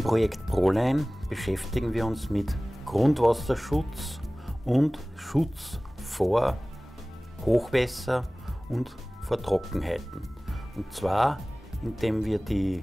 Im Projekt ProLine beschäftigen wir uns mit Grundwasserschutz und Schutz vor Hochwässer und vor Trockenheiten. Und zwar, indem wir die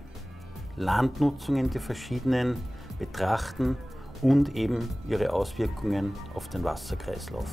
Landnutzungen der verschiedenen betrachten und eben ihre Auswirkungen auf den Wasserkreislauf.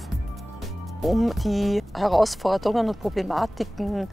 Um die Herausforderungen und Problematiken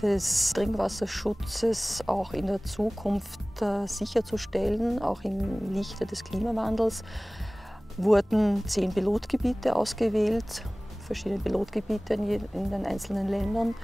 des Trinkwasserschutzes auch in der Zukunft äh, sicherzustellen, auch im Lichte des Klimawandels, wurden zehn Pilotgebiete ausgewählt, verschiedene Pilotgebiete in den einzelnen Ländern,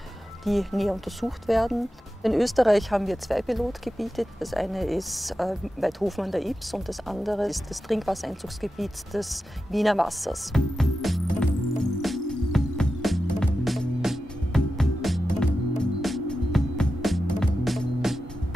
die näher untersucht werden. In Österreich haben wir zwei Pilotgebiete. Das eine ist äh, Weidhofen an der Ips und das andere ist das Trinkwassereinzugsgebiet des Wiener Wassers.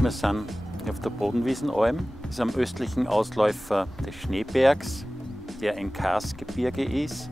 Wir sind auf der Bodenwiesenalm, das ist am östlichen Ausläufer des Schneebergs, der ein Karstgebirge ist.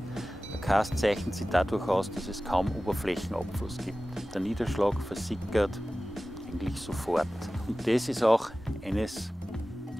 Der Karst zeichnet sich dadurch aus, dass es kaum Oberflächenabfluss gibt. Der Niederschlag versickert eigentlich sofort. Und das ist auch eines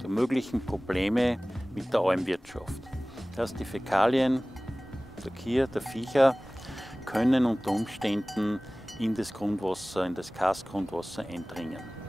der möglichen Probleme mit der Almwirtschaft. Dass die Fäkalien der Kier, der Viecher können unter Umständen in das Grundwasser, in das Karstgrundwasser eindringen.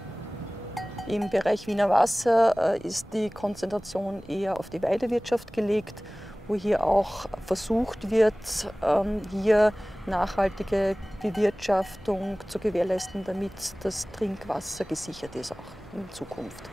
Im Bereich Wiener Wasser äh, ist die Konzentration eher auf die Weidewirtschaft gelegt, wo hier auch versucht wird, ähm, hier nachhaltige Bewirtschaftung zu gewährleisten, damit das Trinkwasser gesichert ist auch in Zukunft.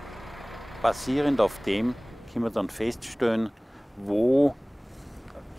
Basierend auf dem können wir dann feststellen, wo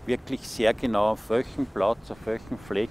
wirklich sehr genau auf welchem Platz, auf welchem Fleck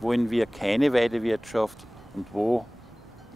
wollen wir keine Weidewirtschaft und wo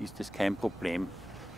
ist es kein Problem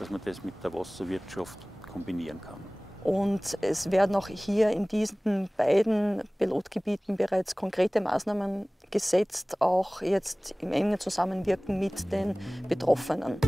dass man das mit der Wasserwirtschaft kombinieren kann. Und es werden auch hier in diesen beiden Pilotgebieten bereits konkrete Maßnahmen gesetzt, auch jetzt im engen Zusammenwirken mit den Betroffenen.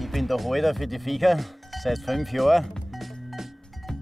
Ich bin der Halter für die Viecher seit fünf Jahren.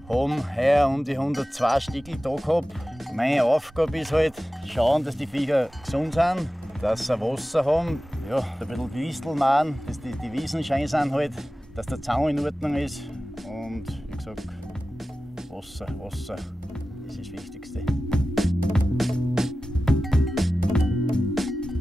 Haben heuer um die 102 Stickel da gehabt. Meine Aufgabe ist halt, schauen, dass die Viecher gesund sind, dass sie Wasser haben, ja, ein bisschen Gewistel machen, dass die, die Wiesen schön sind halt, dass der Zaun in Ordnung ist. Und wie gesagt, Wasser, Wasser ist das Wichtigste.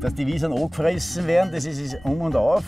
Dass die Wiesen angefressen werden, das ist es um und auf,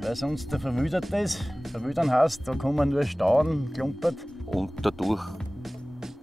weil sonst der verwildert ist. Verwildern heißt, da kann man nur stauen, klumpert. Und dadurch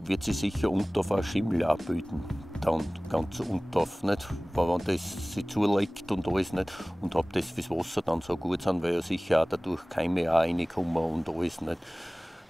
wird sie sicher unter Schimmel auch bilden dann ganz untauf, nicht? Weil wenn das sich zulegt und alles nicht und ob das fürs Wasser dann so gut sind, weil ja sicher auch dadurch Keime auch reinkommen und alles nicht.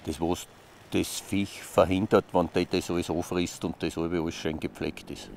Das was das Viech verhindert, wenn der das alles anfrisst und das alles schön gepflegt ist.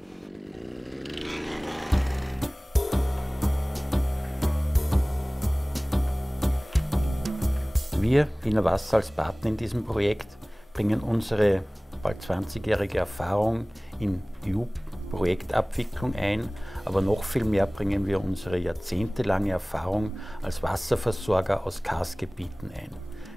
Wir, Wiener Wasser als Partner in diesem Projekt, bringen unsere bald 20-jährige Erfahrung in EU-Projektabwicklung ein, aber noch viel mehr bringen wir unsere jahrzehntelange Erfahrung als Wasserversorger aus Karstgebieten ein.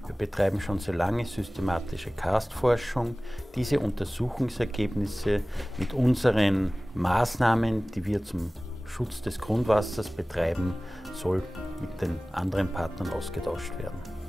Wir betreiben schon sehr lange systematische Karstforschung. Diese Untersuchungsergebnisse mit unseren Maßnahmen, die wir zum Schutz des Grundwassers betreiben, soll mit den anderen Partnern ausgetauscht werden.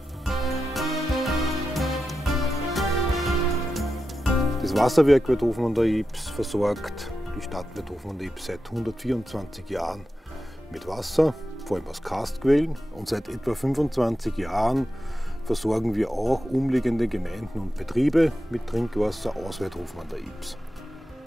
Das Wasserwerk Werthofen an der Ips versorgt die Stadt Werthofen an der Ips seit 124 Jahren mit Wasser, vor allem aus Karstquellen. Und seit etwa 25 Jahren versorgen wir auch umliegende Gemeinden und Betriebe mit Trinkwasser aus Werthofen an der Ips.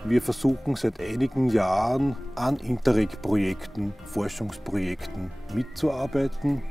Wir versuchen seit einigen Jahren an Interreg-Projekten, Forschungsprojekten mitzuarbeiten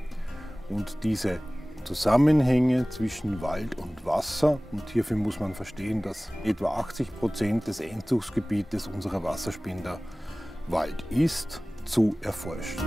und diese Zusammenhänge zwischen Wald und Wasser. Und hierfür muss man verstehen, dass etwa 80 Prozent des Einzugsgebietes unserer Wasserspender Wald ist, zu erforschen.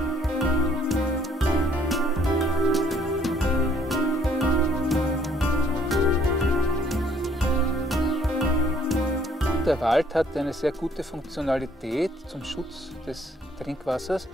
Der Wald hat eine sehr gute Funktionalität zum Schutz des Trinkwassers.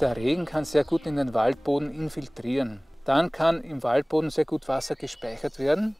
Der Regen kann sehr gut in den Waldboden infiltrieren. Dann kann im Waldboden sehr gut Wasser gespeichert werden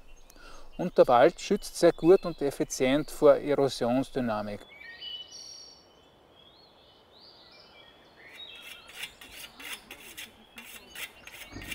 und der Wald schützt sehr gut und effizient vor Erosionsdynamik.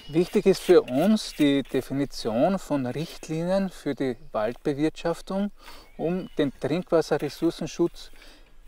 Wichtig ist für uns die Definition von Richtlinien für die Waldbewirtschaftung, um den Trinkwasserressourcenschutz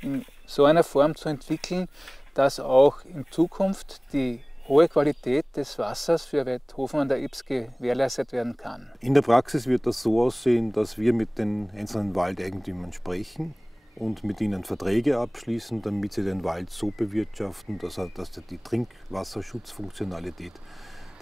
in so einer Form zu entwickeln, dass auch in Zukunft die hohe Qualität des Wassers für Weidhofen an der Ips gewährleistet werden kann. In der Praxis wird das so aussehen, dass wir mit den einzelnen Waldeigentümern sprechen und mit ihnen Verträge abschließen, damit sie den Wald so bewirtschaften, dass, er, dass die Trinkwasserschutzfunktionalität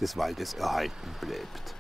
des Waldes erhalten bleibt.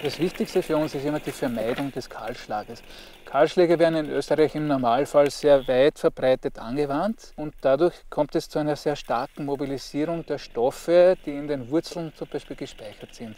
Das Wichtigste für uns ist immer die Vermeidung des Kahlschlages. Kahlschläge werden in Österreich im Normalfall sehr weit verbreitet angewandt und dadurch kommt es zu einer sehr starken Mobilisierung der Stoffe, die in den Wurzeln zum Beispiel gespeichert sind.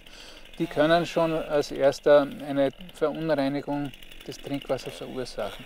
Die können schon als erster eine Verunreinigung des Trinkwassers verursachen.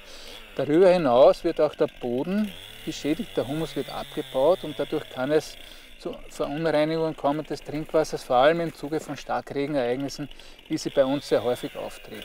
Darüber hinaus wird auch der Boden geschädigt, der Humus wird abgebaut und dadurch kann es zu Verunreinigungen kommen des Trinkwassers, vor allem im Zuge von Starkregenereignissen, wie sie bei uns sehr häufig auftreten.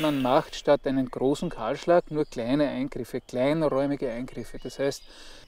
Man macht statt einen großen Kahlschlag nur kleine Eingriffe, kleinräumige Eingriffe. Das heißt,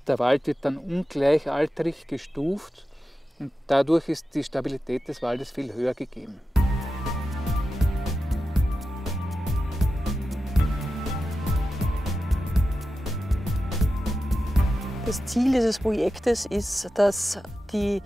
der Wald wird dann ungleichaltrig gestuft und dadurch ist die Stabilität des Waldes viel höher gegeben. Das Ziel dieses Projektes ist, dass die,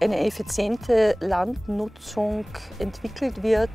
eine effiziente Landnutzung entwickelt wird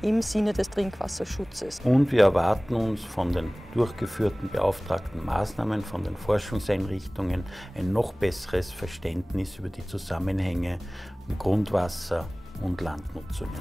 im Sinne des Trinkwasserschutzes. Und wir erwarten uns von den durchgeführten beauftragten Maßnahmen, von den Forschungseinrichtungen ein noch besseres Verständnis über die Zusammenhänge von Grundwasser und Landnutzungen.